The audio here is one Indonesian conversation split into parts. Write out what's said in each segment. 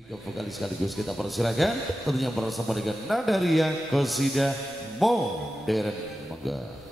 Tiga vokalis sekaligus kita persilakan tentunya bersama dengan Nadaria Kosida Modern Megah.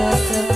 da da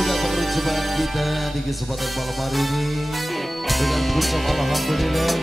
sudah penerjemahan kita di kesempatan malam hari ini dengan ucap Alhamdulillah.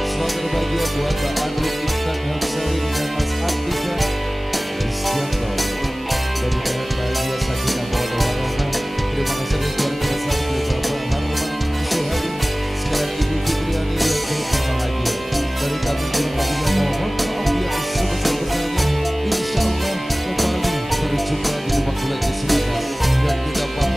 Selamat berbahagia buat Pak Andri Intan Hamsari dan